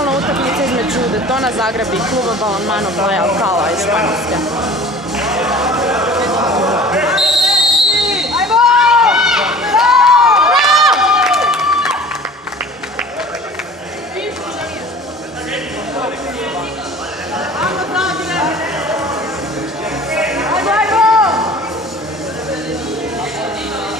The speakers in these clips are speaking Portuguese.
finalna utakmica između Detona Zagreb i kluba Balonmano Playa Alcala iz Španjolske.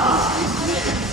Ah!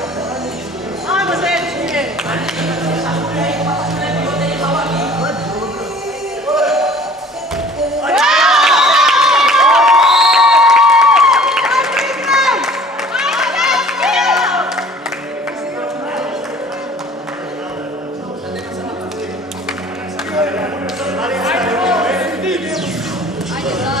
알겠어.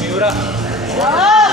Miura. Wow. Oh!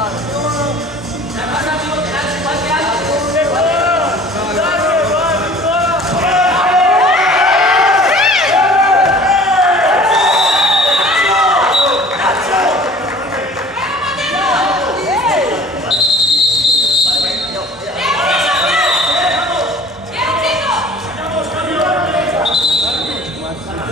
さあ、このまま長崎の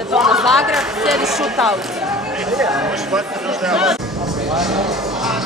26-24 za Daytona Zagreb, slijedi shootout.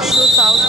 Shootout.